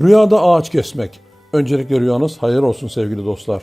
Rüyada ağaç kesmek. Öncelikle rüyanız hayır olsun sevgili dostlar.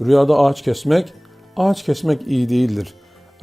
Rüyada ağaç kesmek, ağaç kesmek iyi değildir.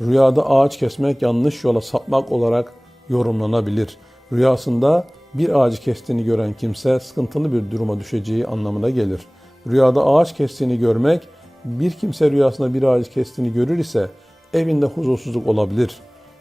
Rüyada ağaç kesmek yanlış yola sapmak olarak yorumlanabilir. Rüyasında bir ağacı kestiğini gören kimse sıkıntılı bir duruma düşeceği anlamına gelir. Rüyada ağaç kestiğini görmek, bir kimse rüyasında bir ağacı kestiğini görür ise evinde huzursuzluk olabilir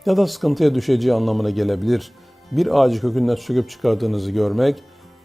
ya da sıkıntıya düşeceği anlamına gelebilir. Bir ağacı kökünden söküp çıkardığınızı görmek,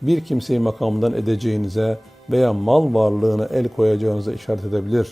bir kimseyi makamından edeceğinize veya mal varlığına el koyacağınıza işaret edebilir.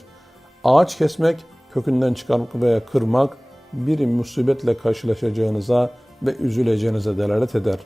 Ağaç kesmek, kökünden çıkarmak veya kırmak bir musibetle karşılaşacağınıza ve üzüleceğinize delalet eder.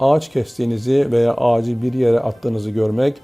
Ağaç kestiğinizi veya ağacı bir yere attığınızı görmek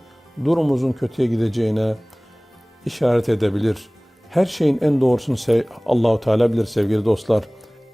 durumunuzun kötüye gideceğine işaret edebilir. Her şeyin en doğrusunu Allahu Teala bilir sevgili dostlar.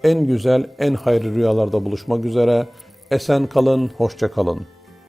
En güzel, en hayırlı rüyalarda buluşmak üzere. Esen kalın, hoşça kalın.